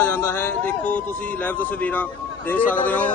ਦਿੱਤਾ ਜਾਂਦਾ ਹੈ। ਦੇਖੋ ਤੁਸੀਂ ਲਾਈਵ ਤਸਵੀਰਾਂ ਦੇਖ ਸਕਦੇ ਹੋ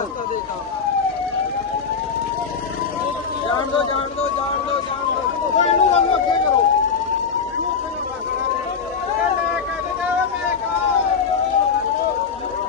ਜਾਣ ਦੋ ਜਾਣ ਦੋ ਜਾਣ ਦੋ ਜਾਣ ਦੋ ਇਹਨੂੰ ਵਾਂਗੂ ਅੱਗੇ ਕਰੋ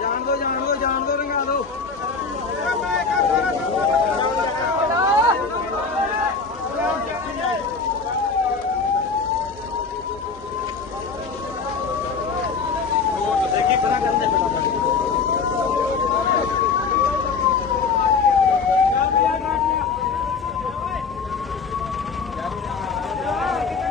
ਜਾਣ ਦੋ ਜਾਣ ਦੋ ਜਾਣ ਦੋ ਰੰਗਾ ਦੋ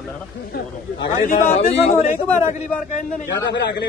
ਅਗਲੀ ਵਾਰ ਤੇ ਸਾਨੂੰ ਹਰੇਕ ਵਾਰ ਅਗਲੀ ਵਾਰ ਕਹਿੰਦੇ ਨੇ ਜਾਂ। ਤਾਂ ਫਿਰ ਅਗਲੇ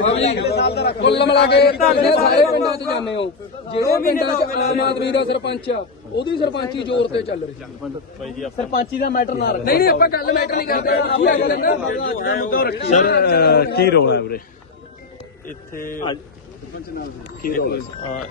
ਸਾਲ ਦਾ ਰੱਖ ਕੁੱਲ ਮਿਲਾ ਕੇ ਤੁਹਾਡੇ ਸਾਰੇ ਪਿੰਡਾਂ 'ਚ ਜਾਂਦੇ ਹੋ। ਜਿਹੜੇ ਪਿੰਡਾਂ 'ਚ ਆਮ ਆਦਮੀ ਦਾ ਸਰਪੰਚ ਆ ਉਹਦੀ ਸਰਪੰਚੀ ਜ਼ੋਰ ਤੇ ਚੱਲ ਰਹੀ ਆ ਸਰਪੰਚੀ ਦਾ ਮੈਟਰ ਨਾ ਰੱਖ। ਨਹੀਂ ਨਹੀਂ ਆਪਾਂ ਗੱਲ ਮੈਟਰ ਨਹੀਂ ਕਰਦੇ ਆਪਾਂ ਗੱਲ ਨਾ? ਸਰ ਕੀ ਰੋਲ ਹੈ ਵੀਰੇ? ਇੱਥੇ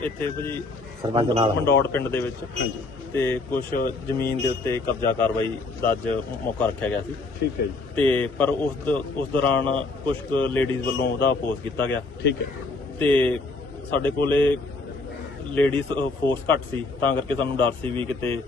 ਇੱਥੇ ਭਾਜੀ ਸਰਪੰਚ ਨਾਲ ਮੰਡੌੜ ਪਿੰਡ ਦੇ ਵਿੱਚ। ਤੇ ਕੁਝ ਜ਼ਮੀਨ ਦੇ ਉੱਤੇ ਕਬਜ਼ਾ ਕਾਰਵਾਈ ਦਾ ਅੱਜ ਮੌਕਾ ਰੱਖਿਆ ਗਿਆ ਸੀ। ਠੀਕ ਹੈ ਜੀ। ਤੇ ਪਰ ਉਸ ਦ- ਉਸ ਦੌਰਾਨ ਕੁਝ ਲੇਡੀਜ਼ ਵੱਲੋਂ ਉਹਦਾ ਅਪੋਜ਼ ਕੀਤਾ ਗਿਆ। ਠੀਕ ਹੈ। ਤੇ ਸਾਡੇ ਕੋਲੇ ਲੇਡੀਜ਼ ਫੋਰਸ ਘੱਟ ਸੀ। ਤਾਂ ਕਰਕੇ ਸਾਨੂੰ ਡਰ ਸੀ ਵੀ ਕਿਤੇ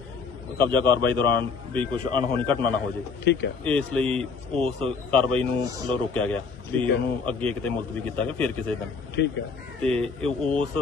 ਕਬਜ਼ਾ ਕਾਰਵਾਈ ਦੌਰਾਨ ਵੀ ਕੁਝ ਅਣਹੋਣੀ ਘਟਨਾ ਨਾ ਹੋ ਜੇ ਠੀਕ ਹੈ। ਇਸ ਲਈ ਉਸ ਕਾਰਵਾਈ ਨੂੰ ਮਤਲਬ ਰੋਕਿਆ ਗਿਆ ਵੀ ਉਹਨੂੰ ਅੱਗੇ ਕਿਤੇ ਮੁਲਤਵੀ ਕੀਤਾ ਗਿਆ ਫਿਰ ਕਿਸੇ ਦਿਨ। ਠੀਕ ਹੈ। ਤੇ ਇਹ ਉਸ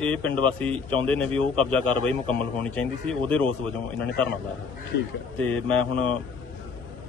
ਇਹ ਪਿੰਡ ਵਾਸੀ ਚਾਹੁੰਦੇ ਨੇ ਵੀ ਉਹ ਕਬਜ਼ਾ ਕਾਰਵਾਈ ਮੁਕੰਮਲ ਹੋਣੀ ਚਾਹੀਦੀ ਸੀ ਉਹਦੇ ਰੋਸ ਵਜੋਂ ਇਹਨਾਂ ਨੇ ਧਰਨਾ ਲਾਇਆ। ਠੀਕ ਹੈ। ਤੇ ਮੈਂ ਹੁਣ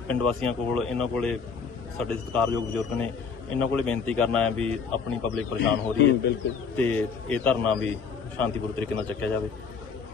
ਪਿੰਡ ਵਾਸੀਆਂ ਕੋਲ ਇਹਨਾਂ ਕੋਲੇ ਸਾਡੇ ਸਤਿਕਾਰਯੋਗ ਬਜ਼ੁਰਗ ਨੇ ਇਹਨਾਂ ਕੋਲੇ ਬੇਨਤੀ ਕਰਨਾ ਹੈ ਵੀ ਆਪਣੀ ਪਬਲਿਕ ਪਰੇਸ਼ਾਨ ਹੋ ਰਹੀ ਹੈ ਬਿਲਕੁਲ। ਤੇ ਇਹ ਧਰਨਾ ਵੀ ਸ਼ਾਂਤੀਪੂਰਨ ਤਰੀਕੇ ਨਾਲ ਚੱਕਿਆ ਜਾਵੇ।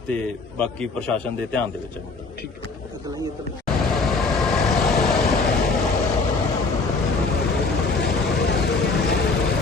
ਤੇ ਬਾਕੀ ਪ੍ਰਸ਼ਾਸਨ ਦੇ ਧਿਆਨ ਦੇ ਵਿੱਚ ਹੈ।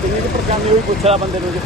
ਕਿੰਨੀ ਕੁ ਪਰੇਸ਼ਾਨੀ ਹੋਈ? ਪੁੱਛਿਆ ਬੰਦੇ ਨੂੰ ਜੀ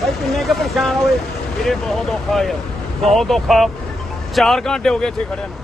ਭਾਈ ਕਿੰਨੇ ਕੁ ਪਰੇਸ਼ਾਨ ਹੋਏ? ਵੀਰੇ ਬਹੁਤ ਔਖਾ ਯਾਰ ਬਹੁਤ ਔਖਾ। 4 ਘੰਟੇ ਹੋ ਗਏ ਇੱਥੇ ਖੜਿਆਂ ਨੂੰ।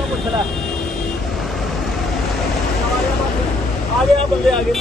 ਉਹਦਾ ਪੁੱਛ ਲੈ ਆ ਗਏ ਆ ਬੰਦੇ ਆ ਗਏ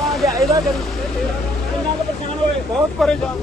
ਆ ਗਿਆ ਇਹਦਾ ਕਰੀ ਕਿੰਨਾ ਕੁ ਪਰੇਸ਼ਾਨ ਹੋਏ ਬਹੁਤ ਪਰੇਸ਼ਾਨ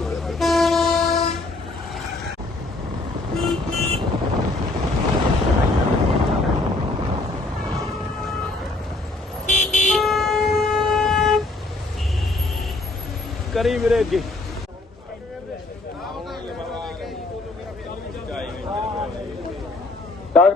ਕਰੀ ਵੀਰੇ ਅੱਗੇ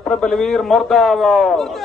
ਡਾਕਟਰ ਬਲਵੀਰ ਮੁਰਦਾਬਾਦ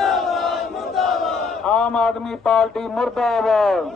ਆਮ ਆਦਮੀ ਪਾਰਟੀ ਮੁਰਦਾਬਾਦ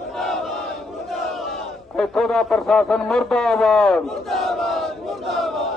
ਇੱਥੋਂ ਦਾ ਪ੍ਰਸ਼ਾਸਨ ਮੁਰਦਾਬਾਦ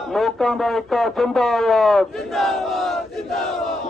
ਲੋਕਾਂ ਦਾ ਏਕਾ ਜਿੰਦਾਬਾਦ।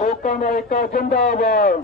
ਲੋਕਾਂ ਦਾ ਏਕਾ ਜਿੰਦਾਬਾਦ।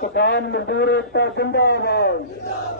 ਕਿਸਾਨ ਮਜ਼ਦੂਰ ਏਕਤਾ ਜਿੰਦਾਬਾਦ।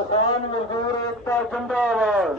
ਕਿਸਾਨ ਮਜ਼ਦੂਰ ਏਕਤਾ ਜਿੰਦਾਬਾਦ।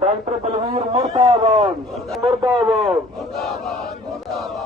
ਡਾਕਟਰ ਬਲਵੀਰ ਮੁਰਦਾਬਾਦ। ਮੁਰਦਾਬਾਦ।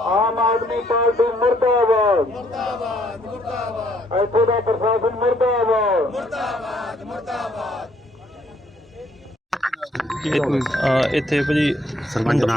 ਆਮ ਆਦਮੀ ਪਾਰਟੀ ਮੁਰਦਾਬਾਦ। ਇੱਥੋਂ ਦਾ ਪ੍ਰਸ਼ਾਸਨ ਮੁਰਦਾਬਾਦ। ਅਹ ਇੱਥੇ ਭਾਜੀ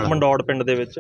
ਮੰਡੌੜ ਪਿੰਡ ਦੇ ਵਿੱਚ।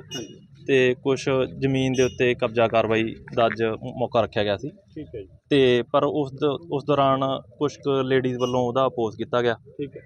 ਤੇ ਕੁਝ ਜ਼ਮੀਨ ਦੇ ਉੱਤੇ ਕਬਜ਼ਾ ਕਾਰਵਾਈ ਦਾ ਅੱਜ ਮੌਕਾ ਰੱਖਿਆ ਗਿਆ ਸੀ। ਠੀਕ ਹੈ ਜੀ। ਤੇ ਪਰ ਉਸ ਦ- ਉਸ ਦੌਰਾਨ ਕੁਝ ਲੇਡੀਜ਼ ਵੱਲੋਂ ਉਹਦਾ ਅਪੋਜ਼ ਕੀਤਾ ਗਿਆ। ਠੀਕ ਹੈ।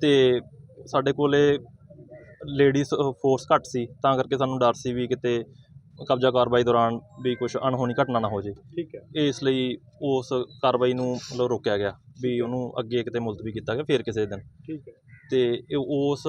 ਤੇ ਸਾਡੇ ਕੋਲੇ ਲੇਡੀਜ਼ ਫੋਰਸ ਘੱਟ ਸੀ ਤਾਂ ਕਰਕੇ ਸਾਨੂੰ ਡਰ ਸੀ ਵੀ ਕਿਤੇ ਕਬਜ਼ਾ ਕਾਰਵਾਈ ਦੌਰਾਨ ਵੀ ਕੁਝ ਅਣਹੋਣੀ ਘਟਨਾ ਨਾ ਹੋ ਜੇ। ਠੀਕ ਹੈ। ਇਸ ਲਈ ਉਸ ਕਾਰਵਾਈ ਨੂੰ ਮਤਲਬ ਰੋਕਿਆ ਗਿਆ ਵੀ ਉਹਨੂੰ ਅੱਗੇ ਕਿਤੇ ਮੁਲਤਵੀ ਕੀਤਾ ਗਿਆ ਫਿਰ ਕਿਸੇ ਦਿਨ। ਠੀਕ ਹੈ। ਤੇ ਇਹ ਉਸ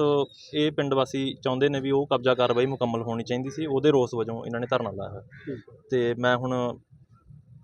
ਇਹ ਪਿੰਡ ਵਾਸੀ ਚਾਹੁੰਦੇ ਨੇ ਵੀ ਉਹ ਕਬਜ਼ਾ ਕਾਰਵਾਈ ਮੁਕੰਮਲ ਹੋਣੀ ਚਾਹੀਦੀ ਸੀ ਉਹਦੇ ਰੋਸ ਵਜੋਂ ਇਹਨਾਂ ਨੇ ਧਰਨਾ ਲਾਇਆ ਹੋਇਆ। ਤੇ ਮੈਂ ਹੁਣ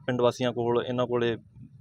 ਪਿੰਡ ਵਾਸੀਆਂ ਕੋਲ ਇਹਨਾਂ ਕੋਲੇ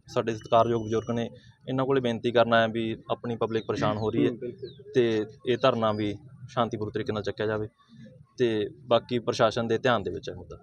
ਸਾਡੇ ਸਤਿਕਾਰਯੋਗ ਬਜ਼ੁਰਗ ਨੇ ਇਹਨਾਂ ਕੋਲੇ ਬੇਨਤੀ ਕਰਨਾ ਹੈ ਵੀ ਆਪਣੀ ਪਬਲਿਕ ਪਰੇਸ਼ਾਨ ਹੋ ਰਹੀ ਹੈ। ਤੇ ਇਹ ਧਰਨਾ ਵੀ ਸ਼ਾਂਤੀਪੂਰਨ ਤਰੀਕੇ ਨਾਲ ਚੱਕਿਆ ਜਾਵੇ ਤੇ ਬਾਕੀ ਪ੍ਰਸ਼ਾਸਨ ਦੇ ਧਿਆਨ ਦੇ ਵਿੱਚ ਹੈ ਮੁੱਦਾ।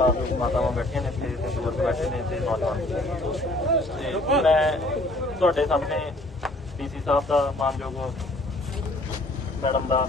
ਸਾਡੇ ਮਾਤਾਵਾਂ ਬੈਠੀਆਂ ਨੇ ਤੇ ਬਜ਼ੁਰਗ ਬੈਠੇ ਨੇ ਤੇ ਨੌਜਵਾਨ। ਤੇ ਮੈਂ ਤੁਹਾਡੇ ਸਾਹਮਣੇ ਡੀਸੀ ਸਾਹਿਬ ਦਾ ਮਾਨਯੋਗ ਮੈਡਮ ਦਾ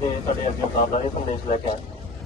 ਤੇ ਸਾਡੇ ਐਸਡੀਓ ਸਾਹਿਬ ਦਾ ਇਹ ਸੰਦੇਸ਼ ਲੈ ਕੇ ਆਇਆ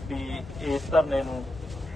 ਵੀ ਇਸ ਧਰਨੇ ਨੂੰ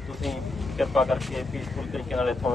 ਤੁਸੀਂ ਕਿਰਪਾ ਕਰਕੇ ਪੀਸਫੁਲ ਤਰੀਕੇ ਨਾਲ ਇੱਥੋਂ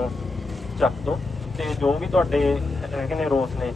ਚੱਕ ਦੋ ਤੇ ਜੋ ਵੀ ਤੁਹਾਡੇ ਹੈਗੇ ਨੇ ਰੋਸ ਨੇ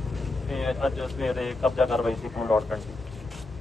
ਅੱਜ ਸਵੇਰੇ ਕਬਜ਼ਾ ਕਰਵਾਈ ਸੀ ਪੰਡੌੜ ਪਿੰਡ ਦੀ।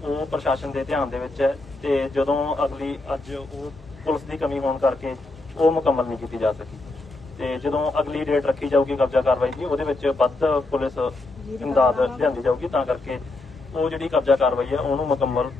ਉਹ ਪ੍ਰਸ਼ਾਸਨ ਦੇ ਧਿਆਨ ਦੇ ਵਿੱਚ ਹੈ, ਤੇ ਜਦੋਂ ਅਗਲੀ ਅੱਜ ਉਹ ਪੁਲਿਸ ਦੀ ਕਮੀ ਹੋਣ ਕਰਕੇ ਉਹ ਮੁਕੰਮਲ ਨਹੀਂ ਕੀਤੀ ਜਾ ਸਕੀ। ਤੇ ਜਦੋਂ ਅਗਲੀ ਡੇਟ ਰੱਖੀ ਜਾਊਗੀ, ਕਬਜ਼ਾ ਕਾਰਵਾਈ ਦੀ, ਉਹਦੇ ਵਿੱਚ ਵੱਧ ਪੁਲਿਸ ਇੰਦਾਦ ਲਿਆਂਦੀ ਜਾਊਗੀ, ਤਾਂ ਕਰਕੇ ਉਹ ਜਿਹੜੀ ਕਬਜ਼ਾ ਕਾਰਵਾਈ ਹੈ, ਉਹਨੂੰ ਮੁਕੰਮਲ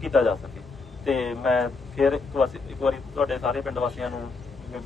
ਕੀਤਾ ਜਾ ਸਕੇ। ਤੇ ਮੈਂ ਫਿਰ ਇੱਕ ਵਾਰੀ ਇੱਕ ਵਾਰੀ ਤੁਹਾਡੇ ਸਾਰੇ ਪਿੰਡ ਵਾਸੀਆਂ ਨੂੰ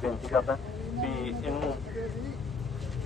ਬੇਨਤੀ ਕਰਦਾ ਵੀ ਇਹਨੂੰ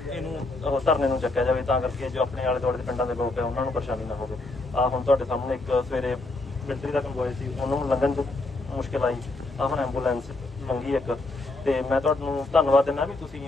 ਇਹਨੂੰ ਉਹ ਧਰਨੇ ਨੂੰ ਚੱਕਿਆ ਜਾਵੇ, ਤਾਂ ਕਰਕੇ ਜੋ ਆਪਣੇ ਆਲੇ ਦੁਆਲੇ ਦੇ ਪਿੰਡਾਂ ਦੇ ਲੋਕ ਹੈ ਉਹਨਾਂ ਨੂੰ ਪਰੇਸ਼ਾਨੀ ਨਾ ਹੋਵੇ। ਆ ਹੁਣ ਤੁਹਾਡੇ ਸਾਹਮਣੇ ਇੱਕ ਸਵੇਰੇ ਮਿਲਟਰੀ ਦਾ ਕੰਵੋਏ ਸੀ, ਉਹਨਾਂ ਨੂੰ ਲੰਘਣ 'ਚ ਮੁਸ਼ਕਿਲ ਆਈ। ਆ ਹੁਣ ਐਂਬੂਲੈਂਸ ਮੰਗੀ ਇੱਕ। ਤੇ ਮੈਂ ਤੁਹਾਨੂੰ ਧੰਨਵਾਦ ਦਿੰਦਾ ਵੀ ਤੁਸੀਂ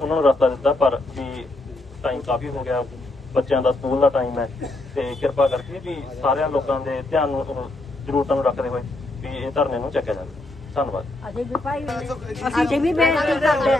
ਉਹਨਾਂ ਨੂੰ ਰਸਤਾ ਦਿੱਤਾ, ਪਰ ਵੀ ਟਾਈਮ ਕਾਫੀ ਹੋ ਗਿਆ, ਬੱਚਿਆਂ ਦਾ ਸਕੂਲ ਦਾ ਟਾਈਮ ਹੈ। ਤੇ ਕਿਰਪਾ ਕਰਕੇ ਵੀ ਸਾਰਿਆਂ ਲੋਕਾਂ ਦੇ ਧਿਆਨ ਨੂੰ ਜ਼ਰੂਰਤਾਂ ਨੂੰ ਰੱਖਦੇ ਹੋਏ ਵੀ ਇਹ ਧਰਨੇ ਨੂੰ ਚੱਕਿਆ ਜਾਵੇ। ਧੰਨਵਾਦ। ਅਸੀਂ ਵੀ ਭਾਈ ਅਸੀਂ ਵੀ ਬੇਨਤੀ ਕਰਦੇ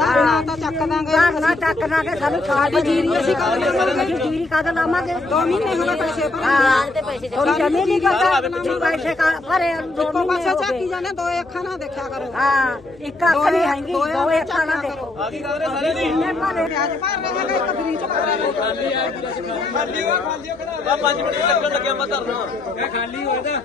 ਹਾਂ ਤਾਂ ਚੱਕ ਦਾਂਗੇ ਨਾ ਚੱਕ ਦਾਂਗੇ ਸਾਨੂੰ ਸਾਡੀ ਜੀਰੀ ਅਸੀਂ ਕਦ ਲਾਵਾਂਗੇ? ਜੀਰੀ ਕਦ ਲਾਵਾਂਗੇ? 2 ਮਹੀਨੇ ਹੋ ਗਏ ਪੈਸੇ ਭਰੇ। ਹਾਂ। ਤੇ ਪੈਸੇ ਦੇ ਤੁਹਾਨੂੰ ਜਮੇ ਨਹੀਂ ਪਤਾ? ਵੀ ਪੈਸੇ ਕਾ ਭਰੇ? ਦੋ ਪਾਸੇ ਚੱਕੀ ਜਾਂਦੇ ਦੋ ਅੱਖਾਂ ਨਾਲ ਦੇਖਿਆ ਕਰੋ। ਹਾਂ ਇੱਕ ਅੱਖ ਨਹੀਂ ਹੈਗੀ ਦੋ ਅੱਖਾਂ ਨਾਲ ਦੇਖੋ। ਆ ਕੀ ਕਰ ਰਹੇ ਸਾਰੇ ਜੀ ਇੰਨੇ ਭਰੇ ਵਿਆਜ ਭਰ ਰਹੇ ਹੈਗੇ ਇੱਕ ਫਰੀ ਚ ਭਰ ਰਹੇ ਖਾਲੀ ਆ ਖਾਲੀ ਆ ਖਾਲੀ ਆ ਆ 5 ਮਿੰਟ ਲੱਗਣ ਲੱਗਿਆ ਮੈਂ ਧਰਨਾ। ਇਹ ਖਾਲੀ ਹੋਇਆ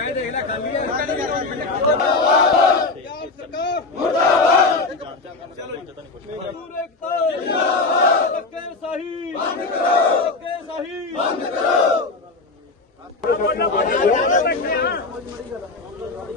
ਐ ਦੇਖ ਲੈ ਖਾਲੀ ਆ।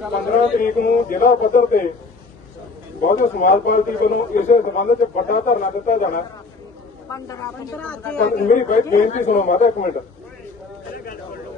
ਪੰਦਰਾਂ ਤਰੀਕ ਨੂੰ ਜ਼ਿਲ੍ਹਾ ਪੱਧਰ ਤੇ ਬਹੁਜਨ ਸਮਾਜ ਪਾਰਟੀ ਵੱਲੋਂ ਇਸੇ ਸੰਬੰਧ ਵਿੱਚ ਵੱਡਾ ਧਰਨਾ ਦਿੱਤਾ ਜਾਣਾ ਹੈ। 15 15 ਤਾਂ ਮੇਰੀ ਬੇਨਤੀ ਸੁਣੋ ਮਾਤਾ ਇੱਕ ਮਿੰਟ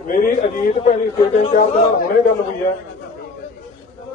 ਮੇਰੀ ਅਜੀਤ ਭੈਣੀ ਸਟੇਟ ਇੰਚਾਰਜ ਨਾਲ ਹੁਣੇ ਗੱਲ ਹੋਈ ਹੈ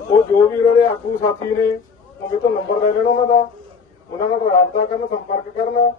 ਉਹ ਜੋ ਵੀ ਉਹਨਾਂ ਦੇ ਆਗੂ ਸਾਥੀ ਨੇ ਉਹ ਮੇਰੇ ਤੋਂ ਨੰਬਰ ਲੈ ਲੈਣਾ ਉਹਨਾਂ ਦਾ। ਉਹਨਾਂ ਨਾਲ ਰਾਬਤਾ ਕਰਨ ਸੰਪਰਕ ਕਰਨ।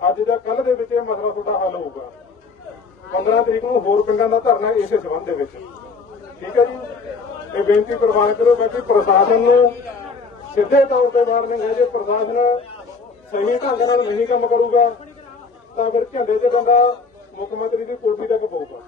ਅੱਜ ਜਾਂ ਕੱਲ ਦੇ ਵਿੱਚ ਇਹ ਮਸਲਾ ਤੁਹਾਡਾ ਹੱਲ ਹੋਊਗਾ। 15 ਤਰੀਕ ਨੂੰ ਹੋਰ ਪਿੰਡਾਂ ਦਾ ਧਰਨਾ ਇਸੇ ਸੰਬੰਧ ਦੇ ਵਿੱਚ। ਠੀਕ ਹੈ ਜੀ? ਇਹ ਬੇਨਤੀ ਪ੍ਰਵਾਨ ਕਰੋ ਬਾਕੀ ਪ੍ਰਸ਼ਾਸਨ ਨੂੰ ਸਿੱਧੇ ਤੌਰ ਤੇ ਵਾਰਨਿੰਗ ਹੈ ਜੇ ਪ੍ਰਸ਼ਾਸਨ ਸਹੀ ਢੰਗ ਨਾਲ ਨਹੀਂ ਕੰਮ ਕਰੂਗਾ ਤਾਂ ਫਿਰ ਝੰਡੇ 'ਚ ਬੰਦਾ ਮੁੱਖ ਮੰਤਰੀ ਦੀ ਕੋਠੀ ਤੱਕ ਪਊਗਾ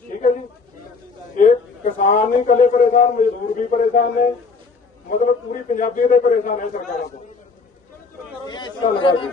ਠੀਕ ਹੈ ਜੀ? ਕਿਸਾਨ ਨਹੀਂ ਇਕੱਲੇ ਪਰੇਸ਼ਾਨ ਮਜ਼ਦੂਰ ਵੀ ਪਰੇਸ਼ਾਨ ਨੇ। ਮਤਲਬ ਪੂਰੀ ਪੰਜਾਬੀ ਦੇ ਪਰੇਸ਼ਾਨ ਹੈ ਸਰਕਾਰਾਂ ਤੋਂ। ਧੰਨਵਾਦ ਜੀ।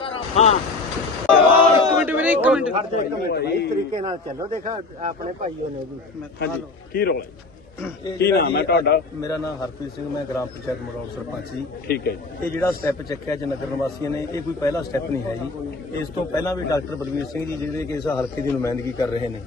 ਸਹੀ ਤਰੀਕੇ ਨਾਲ ਚੱਲੋ ਦੇਖਾ ਆਪਣੇ ਭਾਈਓ ਨੇ ਜੀ। ਹਾਂਜੀ ਕੀ ਰੋਲ ਹੈ? ਕੀ ਨਾਮ ਹੈ ਤੁਹਾਡਾ? ਮੇਰਾ ਨਾਮ ਹਰਪ੍ਰੀਤ ਸਿੰਘ ਮੈਂ ਗ੍ਰਾਮ ਪੰਚਾਇਤ ਮਰੌਲ ਸਰਪੰਚ ਜੀ। ਠੀਕ ਹੈ ਜੀ। ਇਹ ਜਿਹੜਾ ਸਟੈਪ ਚੱਕਿਆ ਅੱਜ ਨਗਰ ਨਿਵਾਸੀਆਂ ਨੇ ਇਹ ਕੋਈ ਪਹਿਲਾ ਸਟੈਪ ਨਹੀਂ ਹੈ ਜੀ। ਇਸ ਤੋਂ ਪਹਿਲਾਂ ਵੀ ਡਾਕਟਰ ਬਲਵੀਰ ਸਿੰਘ ਜੀ ਜਿਹੜੇ ਕਿ ਇਸ ਹਲਕੇ ਦੀ ਨੁਮਾਇੰਦਗੀ ਕਰ ਰਹੇ ਨੇ।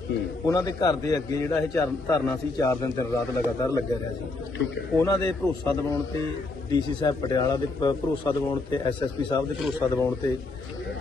ਉਹਨਾਂ ਦੇ ਘਰ ਦੇ ਅੱਗੇ ਜਿਹੜਾ ਇਹ ਚਾਰ- ਧਰਨਾ ਸੀ 4 ਦਿਨ ਦਿਨ ਰਾਤ ਲਗਾਤਾਰ ਲੱਗਿਆ ਰਿਹਾ ਸੀ। ਠੀਕ ਹੈ। ਉਹਨਾਂ ਦੇ ਭਰੋਸਾ ਦਿਵਾਉਣ ਤੇ ਡੀਸੀ ਸਾਹਿਬ ਪਟਿਆਲਾ ਦੇ ਭਰੋਸਾ ਦਿਵਾਉਣ ਤੇ ਐਸਐਸਪੀ ਸਾਹਿਬ ਦੇ ਭਰੋਸਾ ਦਿਵਾਉਣ ਤੇ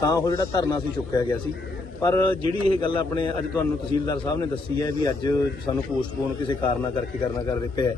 ਤਾਂ ਉਹ ਜਿਹੜਾ ਧਰਨਾ ਸੀ ਚੁੱਕਿਆ ਗਿਆ ਸੀ। ਪਰ ਜਿਹੜੀ ਇਹ ਗੱਲ ਆਪਣੇ ਅੱਜ ਤੁਹਾਨੂੰ ਤਹਿਸੀਲਦਾਰ ਸਾਹਿਬ ਨੇ ਦੱਸੀ ਹੈ ਵੀ ਅੱਜ ਸਾਨੂੰ ਪੋਸਟਪੋਨ ਕਿਸੇ ਕਾਰਨਾਂ ਕਰਕੇ ਕਰਨਾ ਕਰ ਪਿਆ ਹੈ।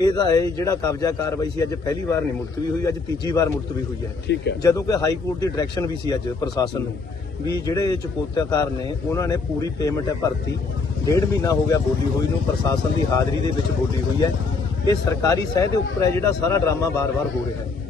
ਇਹ ਤਾਂ ਇਹ ਜਿਹੜਾ ਕਬਜ਼ਾ ਕਾਰਵਾਈ ਸੀ ਅੱਜ ਪਹਿਲੀ ਵਾਰ ਨਹੀਂ ਮੁਲਤਵੀ ਹੋਈ ਅੱਜ ਤੀਜੀ ਵਾਰ ਮੁਲਤਵੀ ਹੋਈ ਹੈ। ਠੀਕ ਹੈ। ਜਦੋਂ ਕਿ ਹਾਈ ਕੋਰਟ ਦੀ ਡਾਇਰੈਕਸ਼ਨ ਵੀ ਸੀ ਅੱਜ ਪ੍ਰਸ਼ਾਸਨ ਨੂੰ ਵੀ ਜਿਹੜੇ ਚੁਕੌਤਿਆਕਾਰ ਨੇ ਉਹਨਾਂ ਨੇ ਪੂਰੀ ਪੇਮੈਂਟ ਹੈ ਭਰਤੀ ਡੇਢ ਮਹੀਨਾ ਹੋ ਗਿਆ ਬੋਲੀ ਹੋਈ ਨੂੰ ਪ੍ਰਸ਼ਾਸਨ ਦੀ ਹਾਜ਼ਰੀ ਦੇ ਵਿੱਚ ਬੋਲੀ ਹੋਈ ਹੈ। ਇਹ ਸਰਕਾਰੀ ਸਹਿ ਦੇ ਉੱਪਰ ਹੈ ਜਿਹੜਾ ਸਾਰਾ ਡਰਾਮਾ ਬਾਰ-ਬਾਰ ਹੋ ਰਿਹਾ ਹੈ।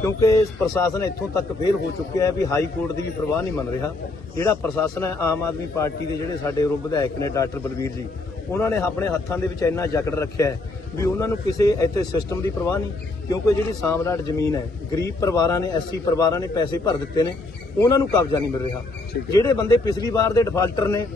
ਕਿਉਂਕਿ ਪ੍ਰਸ਼ਾਸਨ ਇੱਥੋਂ ਤੱਕ ਫੇਲ ਹੋ ਚੁੱਕਿਆ ਹੈ ਵੀ ਹਾਈ ਕੋਰਟ ਦੀ ਵੀ ਪ੍ਰਵਾਹ ਨਹੀਂ ਮੰਨ ਰਿਹਾ। ਜਿਹੜਾ ਪ੍ਰਸ਼ਾਸਨ ਹੈ ਆਮ ਆਦਮੀ ਪਾਰਟੀ ਦੇ ਜਿਹੜੇ ਸਾਡੇ ਉਰੋਂ ਵਿਧਾਇਕ ਨੇ ਡਾਕਟਰ ਬਲਵੀਰ ਜੀ ਉਹਨਾਂ ਨੇ ਆਪਣੇ ਹੱਥਾਂ ਦੇ ਵਿੱਚ ਇੰਨਾ ਜਕੜ ਰੱਖਿਆ ਹੈ ਵੀ ਉਹਨਾਂ ਨੂੰ ਕਿਸੇ ਇੱਥੇ ਸਿਸਟਮ ਦੀ ਪ੍ਰਵਾਹ ਨਹੀਂ। ਕਿਉਂਕਿ ਜਿਹੜੀ ਸਾਮਰਾਟ ਜ਼ਮੀਨ ਹੈ ਗਰੀਬ ਪਰਿਵਾਰਾਂ ਨੇ ਐਸਸੀ ਪਰਿਵਾਰਾਂ ਨੇ ਪੈਸੇ ਭਰ ਦਿੱਤੇ ਨੇ ਉਹਨਾਂ ਨੂੰ ਕਬਜ਼ਾ ਨਹੀਂ ਮਿਲ ਰਿਹਾ। ਜਿਹੜੇ ਬੰਦੇ ਪਿਛਲੀ ਵਾਰ ਦੇ ਡਿਫਾਲਟਰ ਨੇ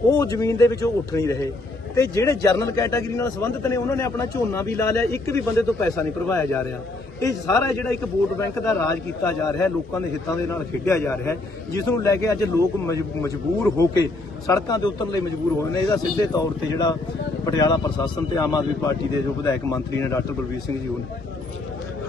ਉਹ ਜ਼ਮੀਨ ਦੇ ਵਿੱਚੋਂ ਉੱਠ ਨਹੀਂ ਰਹੇ। ਤੇ ਜਿਹੜੇ ਜਰਨਲ ਕੈਟਾਗਰੀ ਨਾਲ ਸੰਬੰਧਿਤ ਨੇ ਉਹਨਾਂ ਨੇ ਆਪਣਾ ਝੋਨਾ ਵੀ ਲਾ ਲਿਆ ਇੱਕ ਵੀ ਬੰਦੇ ਤੋਂ ਪੈਸਾ ਨਹੀਂ ਭਰਵਾਇਆ ਜਾ ਰਿਹਾ। ਇਹ ਸਾਰਾ ਜਿਹੜਾ ਇੱਕ ਵੋਟ ਬੈਂਕ ਦਾ ਰਾਜ ਕੀਤਾ ਜਾ ਰਿਹਾ ਹੈ ਲੋਕਾਂ ਦੇ ਹਿੱਤਾਂ ਦੇ ਨਾਲ ਖੇਡਿਆ ਜਾ ਰਿਹਾ ਹੈ ਜਿਸ ਨੂੰ ਲੈ ਕੇ ਅੱਜ ਲੋਕ ਮਜ- ਮਜਬੂਰ ਹੋ ਕੇ ਸੜਕਾਂ ਤੇ ਉਤਰਨ ਲਈ ਮਜਬੂਰ ਹੋਏ ਨੇ। ਇਹਦਾ ਸਿੱਧੇ ਤੌਰ ਤੇ ਜਿਹੜਾ ਪਟਿਆਲਾ ਪ੍ਰਸ਼ਾਸਨ ਤੇ ਆਮ ਆਦਮੀ ਪਾਰਟੀ ਦੇ ਜੋ ਵਿਧਾਇਕ ਮੰਤਰੀ ਨੇ ਡਾਕਟਰ ਬਲਵੀਰ ਸਿੰਘ ਜੀ ਉਹ ਨੇ।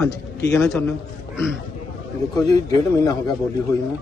ਹਾਂਜੀ ਕੀ ਕਹਿਣਾ ਚਾਹੁੰਦੇ ਹੋ? ਦੇਖੋ ਜੀ ਡੇਢ ਮਹੀਨਾ ਹੋ ਗਿਆ ਬੋਲੀ ਹੋਈ ਨੂੰ।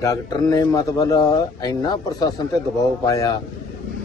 ਡਾਕਟਰ ਨੇ ਮਤਲਬ ਇੰਨਾ ਪ੍ਰਸ਼ਾਸਨ ਤੇ ਦਬਾਅ ਪਾਇਆ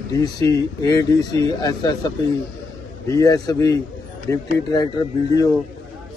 DC, ADC, SSP, DSB, deputy director video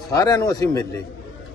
ਸਾਰਿਆਂ ਨੂੰ ਅਸੀਂ ਮਿਲੇ।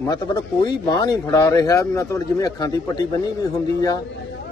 ਮਤਲਬ ਕੋਈ ਬਾਹ ਨਹੀਂ ਫੜਾ ਰਿਹਾ ਵੀ ਮਤਲਬ ਜਿਵੇਂ ਅੱਖਾਂ ਦੀ ਪੱਟੀ ਬੰਨੀ ਵੀ ਹੁੰਦੀ ਆ,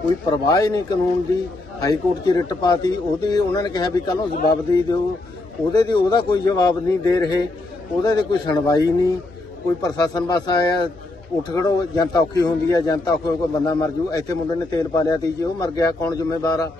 ਕੋਈ ਪਰਵਾਹ ਹੀ ਨਹੀਂ ਕਾਨੂੰਨ ਦੀ। ਹਾਈ ਕੋਰਟ 'ਚ ਰਿਟ ਪਾਤੀ, ਉਹਦੀ ਉਹਨਾਂ ਨੇ ਕਿਹਾ ਵੀ ਕੱਲ ਨੂੰ ਜਵਾਬ ਦਿਓ। ਉਹਦੇ ਦੀ ਉਹਦਾ ਕੋਈ ਜਵਾਬ ਨਹੀਂ ਦੇ ਰਹੇ, ਉਹਦੇ ਤੇ ਕੋਈ ਸੁਣਵਾਈ ਨਹੀਂ। ਕੋਈ ਪ੍ਰਸ਼ਾਸਨ ਬਸ ਆਇਆ, ਉੱਠ ਖੜੋ, ਜਨਤਾ ਔਖੀ ਹੁੰਦੀ ਹੈ ਜਨਤਾ ਔਖੀ ਹੋ ਕੋਈ ਬੰਦਾ ਮਰ ਜੂ। ਇੱਥੇ ਮੁੰਡੇ ਨੇ ਤੇਲ ਪਾ ਲਿਆ ਤੀ ਜੀ ਉਹ ਮਰ ਗਿਆ, ਕੌਣ ਜ਼ਿੰਮੇਵਾਰ ਆ?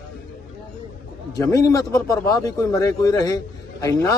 ਜਮੀ ਨਹੀਂ ਮਤਲਬ ਪਰਵਾਹ ਵੀ ਕੋਈ ਮਰੇ ਕੋਈ ਰਹੇ। ਇੰਨਾ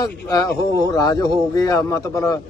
ਉਹ ਰਾਜ ਹੋ ਗਿਆ ਮਤਲਬ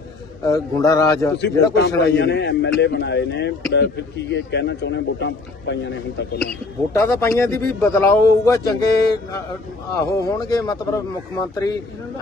ਗੁੰਡਾ ਰਾਜ ਜਿਹੜਾ ਕੋਈ ਸੁਣਾਈ ਨਹੀਂ। ਐਮਐਲਏ ਬਣਾਏ ਨੇ ਫਿਰ ਕੀ ਕਹਿਣਾ ਚਾਹੁੰਦੇ ਵੋਟਾਂ ਪਾਈਆਂ ਨੇ ਹੁਣ ਤੱਕ ਉਹਨਾਂ ਵੋਟਾਂ ਤਾਂ ਪਾਈਆਂ ਦੀ ਵੀ ਬਦਲਾਅ ਹੋਊਗਾ ਚੰਗੇ ਆਹੋ ਹੋਣਗੇ ਮਤਲਬ ਮੁੱਖ ਮੰਤਰੀ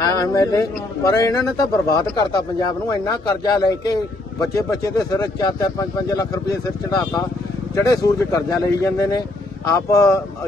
ਐਮਐਲਏ ਪਰ ਇਹਨਾਂ ਨੇ ਤਾਂ ਬਰਬਾਦ ਕਰਤਾ ਪੰਜਾਬ ਨੂੰ ਇੰਨਾ ਕਰਜ਼ਾ ਲੈ ਕੇ ਬੱਚੇ ਬੱਚੇ ਦੇ ਸਿਰ 4-4 5-5 ਲੱਖ ਰੁਪਏ ਸਿਰ ਚੜਾਤਾ ਚੜੇ ਸੂਰਜ ਕਰਜ਼ਾ ਲਈ ਜਾਂਦੇ ਨੇ। ਆਪ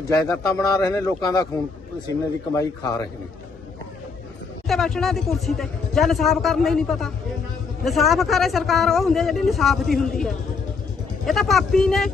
ਜਾਇਦਾਦਾਂ ਬਣਾ ਰਹੇ ਨੇ, ਲੋਕਾਂ ਦਾ ਖੂਨ ਪਸੀਨੇ ਦੀ ਕਮਾਈ ਖਾ ਰਹੇ ਨੇ। ਤੇ ਬੈਠਣਾ ਦੀ ਕੁਰਸੀ ਤੇ। ਜਾਂ ਇਨਸਾਫ ਕਰਨਾ ਹੀ ਨਹੀਂ ਪਤਾ। ਇਨਸਾਫ ਕਰੇ ਸਰਕਾਰ, ਉਹ ਹੁੰਦੀ ਜਿਹੜੀ ਇਨਸਾਫ ਦੀ ਹੁੰਦੀ ਹੈ ਇਹ ਤਾਂ ਪਾਪੀ ਨੇ,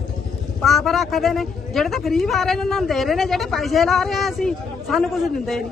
ਪਾਪ ਰੱਖਦੇ ਨੇ। ਜਿਹੜੇ ਤਾਂ ਗਰੀਬ ਆ ਰਹੇ ਨੇ, ਉਹਨਾਂ ਨੂੰ ਦੇ ਰਹੇ ਨੇ। ਜਿਹੜੇ ਪੈਸੇ ਲਾ ਰਹੇ ਆ ਅਸੀਂ, ਸਾਨੂੰ ਕੁਝ ਦਿੰਦੇ ਨਹੀਂ।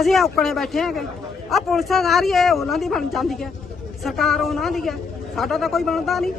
ਅਸੀਂ ਔਕਣੇ ਬੈਠੇ ਆਂਗੇ ਆ ਪੁਲਿਸ ਸਾਰੀ, ਇਹ ਉਹਨਾਂ ਦੀ ਬਣ ਜਾਂਦੀ ਹੈ ਸਰਕਾਰ ਉਹਨਾਂ ਦੀ ਹੈ ਸਾਡਾ ਤਾਂ ਕੋਈ ਬਣਦਾ ਨਹੀਂ।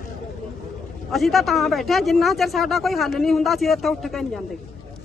ਅਸੀਂ ਤਾਂ ਤਾਂ ਬੈਠੇ ਆ ਜਿੰਨਾ ਚਿਰ ਸਾਡਾ ਕੋਈ ਹੱਲ ਨਹੀਂ ਹੁੰਦਾ ਅਸੀਂ ਇੱਥੇ ਉੱਠ ਕੇ ਨਹੀਂ ਜਾਂਦੇ।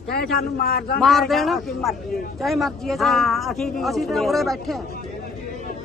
ਚਾਹੇ ਸਾਨੂੰ ਮਾਰ ਦੇਣ ਮਾਰ ਦੇਣ। ਅਸੀਂ ਮਰ ਜਾਈਏ। ਚਾਹੇ ਮਰਜ਼ੀ ਹੈ ਹਾਂ, ਅਸੀਂ ਨਹੀਂ ਅਸੀਂ ਤਾਂ ਉਰੇ ਬੈਠੇ ਆ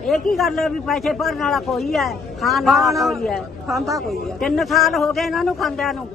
ਇਹ ਕੀ ਗੱਲ ਹੈ ਵੀ ਪੈਸੇ ਭਰਨ ਵਾਲਾ ਕੋਈ ਹੈ? ਖਾਣ ਵਾਲਾ ਕੋਈ ਹੈ? ਖਾਂਦਾ ਕੋਈ ਹੈ। ਤਿੰਨ ਸਾਲ ਹੋ ਗਏ ਇਹਨਾਂ ਨੂੰ ਖਾਂਦਿਆਂ ਨੂੰ।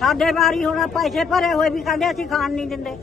ਸਾਡੇ ਵਾਰੀ ਹੁਣ ਪੈਸੇ ਭਰੇ ਹੋਏ ਵੀ ਕਹਿੰਦੇ ਅਸੀਂ ਖਾਣ ਨਹੀਂ ਦਿੰਦੇ।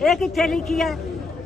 ਇਹ ਕਿੱਥੇ ਲਿਖੀ ਹੈ?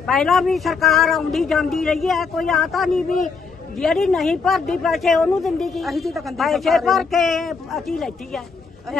ਪਹਿਲਾਂ ਵੀ ਸਰਕਾਰ ਆਉਂਦੀ ਜਾਂਦੀ ਰਹੀ ਹੈ ਕੋਈ ਆਤਾ ਨਹੀਂ ਵੀ ਜਿਹੜੀ ਨਹੀਂ ਭਰਦੀ ਪੈਸੇ ਉਹਨੂੰ ਦਿੰਦੀ ਸੀ ਇਹੀ ਜਿਹੀ ਤਾਂ ਗੰਦੀ ਪੈਸੇ ਸਰਕਾਰ ਭਰ ਕੇ ਅਸੀਂ ਲੈਤੀ ਹੈ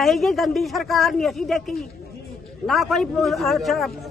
ਇਹੀ ਜੀ ਗੰਦੀ ਸਰਕਾਰ ਨਹੀਂ ਅਸੀਂ ਦੇਖੀ। ਨਾ ਕੋਈ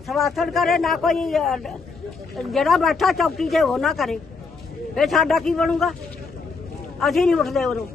ਸਵਾਸਣ ਕਰੇ ਨਾ ਕੋਈ ਜਿਹੜਾ ਬੈਠਾ ਚੌਕੀ ਤੇ ਉਹ ਨਾ ਕਰੇ। ਫੇ ਸਾਡਾ ਕੀ ਬਣੂਗਾ? ਅਸੀਂ ਨਹੀਂ ਉੱਠਦੇ ਉਰੋਂ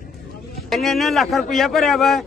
ਇੰਨੇ ਇੰਨੇ ਲੱਖ ਰੁਪਇਆ ਭਰਿਆ ਵਾ।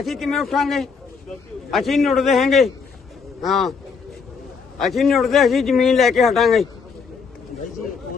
ਅਸੀਂ ਕਿਵੇਂ ਉੱਠਾਂਗੇ? ਅਸੀਂ ਨਹੀਂ ਉੱਠਦੇ ਹੈਗੇ। ਹਾਂ। ਅਸੀਂ ਨਹੀਂ ਉੱਠਦੇ ਅਸੀਂ ਜ਼ਮੀਨ ਲੈ ਕੇ ਹਟਾਂਗੇ।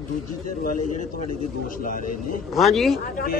ਦੂਜੀ ਧਿਰ ਵਾਲੇ ਜਿਹੜੇ ਤੁਹਾਡੇ ਤੇ ਦੋਸ਼ ਲਾ ਰਹੇ ਨੇ ਹਾਂਜੀ। ਕਿ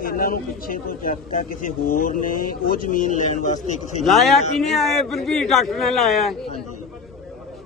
ਇਹਨਾਂ ਨੂੰ ਪਿੱਛੇ ਤੋਂ ਚੱਕਤਾ ਕਿਸੇ ਹੋਰ ਨੇ ਉਹ ਜ਼ਮੀਨ ਲੈਣ ਵਾਸਤੇ ਕਿਸੇ ਲਾਇਆ ਕਿਨੇ ਆਏ? ਬਲਬੀਰ ਡਾਕਟਰ ਨੇ ਲਾਇਆ।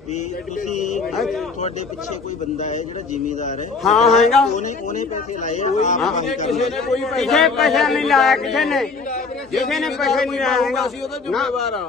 ਵੀ ਤੁਸੀਂ ਤੁਹਾਡੇ ਪਿੱਛੇ ਕੋਈ ਬੰਦਾ ਹੈ ਜਿਹੜਾ ਜ਼ਿਮੀਂਦਾਰ ਹੈ? ਹਾਂ ਹੈਗਾ ਉਹਨੇ ਉਹਨੇ ਪੈਸੇ ਲਾਏ ਆ, ਆਪ ਕੰਮ ਕਿਸੇ ਨੇ ਕੋਈ ਕਿਸੇ ਪੈਸਾ ਨਹੀਂ ਲਾਇਆ ਕਿਸੇ ਨੇ ਕਿਸੇ ਨੇ ਪੈਸੇ ਨਹੀਂ ਲਾਇਆ। ਹੈਗਾ ਅਸੀਂ ਉਹਦਾ ਜ਼ਿੰਮੇਵਾਰ ਆ।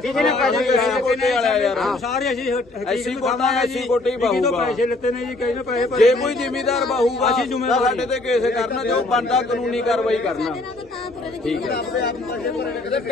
ਕਿਸੇ ਨੇ ਪੈਸੇ ਨਹੀਂ ਲਾਇਆ ਕੋਟੇ ਵਾਲਾ ਯਾਰ। ਸਾਰੇ ਅਸੀਂ ਐਸੀ ਕੋਟਾ ਐਸੀ ਕੋਟੇ ਹੀ ਕਿਹਦੋਂ ਬਾਹੂਗਾ ਪੈਸੇ ਲਿੱਤੇ ਨੇ ਜੀ ਕਿਸੇ ਨੇ ਪੈਸੇ ਜੇ ਕੋਈ ਜ਼ਿਮੀਦਾਰ ਬਾਹੂਗਾ ਅਸੀਂ ਜ਼ਿੰਮੇਵਾਰ ਸਾਡੇ ਤੇ ਕੇਸ ਕਰਨਾ ਤੇ ਉਹ ਬੰਦਾ ਕਾਨੂੰਨੀ ਕਾਰਵਾਈ ਕਰਨਾ। ਠੀਕ ਹੈ।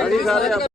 ਅਸੀਂ ਸਾਰੇ